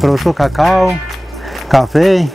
Produzco cacao, café,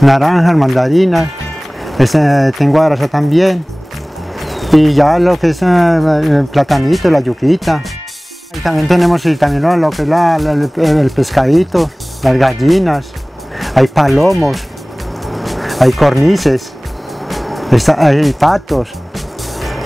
naranjas, mandarinas, este, tengo arasa también y ya lo que es eh, el platanito, la yuquita. Y también tenemos y también lo que es la- la- el, pescadito, las gallinas, hay palomos, hay cornices, hay patos,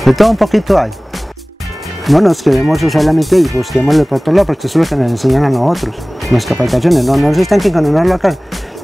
de todo un poquito hay. No nos quedemos solamente y busquemos de otro lado, porque eso es lo que nos enseñan a nosotros, las capacitaciones. No, no se están que una local.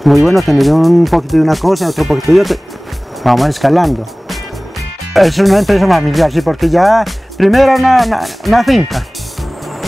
Muy bueno tener un poquito de una cosa, otro poquito de otra. Vamos escalando. Es una empresa familiar, sí, porque ya, primero una, una finca.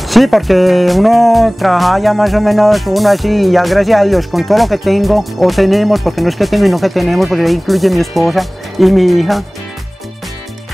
Sí, porque uno trabaja ya más o menos, uno así, ya gracias a Dios, con todo lo que tengo, o tenemos, porque no es que tengo y no que tenemos, porque ahí incluye mi esposa y mi hija.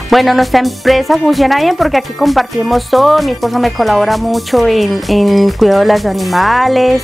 Bueno, nuestra empresa funciona bien porque aquí compartimos todo. Mi esposo me colabora mucho en, en cuidado de los animales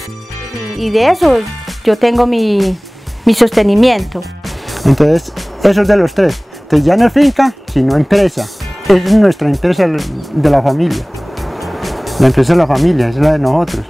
y, y de eso yo tengo mi, mi sostenimiento. Entonces, eso es de los tres. Entonces ya no es finca, sino empresa. Es nuestra empresa de la familia. La empresa de la familia, es la de nosotros.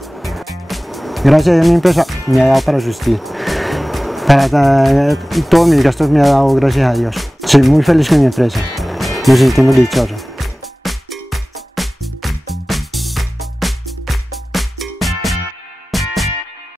Gracias a Dios mi empresa me ha dado para subsistir. Todos mis gastos me ha dado gracias a Dios. Soy muy feliz con mi empresa. Nos sentimos dichosos.